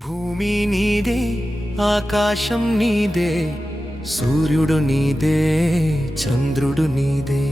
భూమి నీదే ఆకాశం నీదే సూర్యుడు నీదే చంద్రుడు నీదే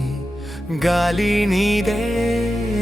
గాలి నీదే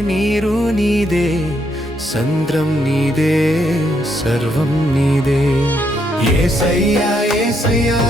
నీరు నీదే సంద్రం నీదే సర్వం నీదే. ఏసయ్యా ఏసయ్యా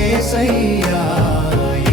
ఏసయ్యా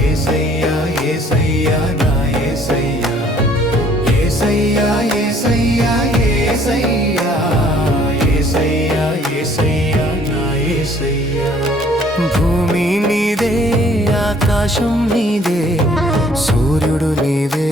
ఏసయ్యా ఏసయ్యా నా ఏసయ్యా. ఆకాశం నీదే సూర్యుడు నీదే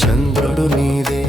చంద్రుడు నీదే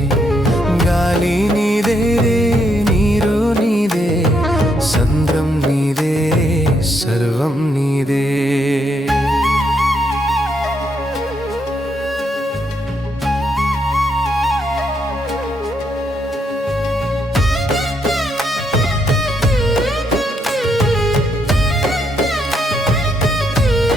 గాలి నీదే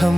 हम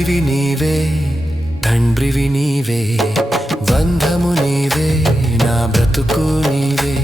తల్లివి నీవే తండ్రివి నీవే బంధము నీవే నా బ్రతుకు నీవే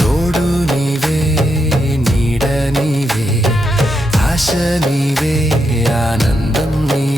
తోడు నీవే నీడ నీవే ఆశ నీవే ఆనందం నీవే.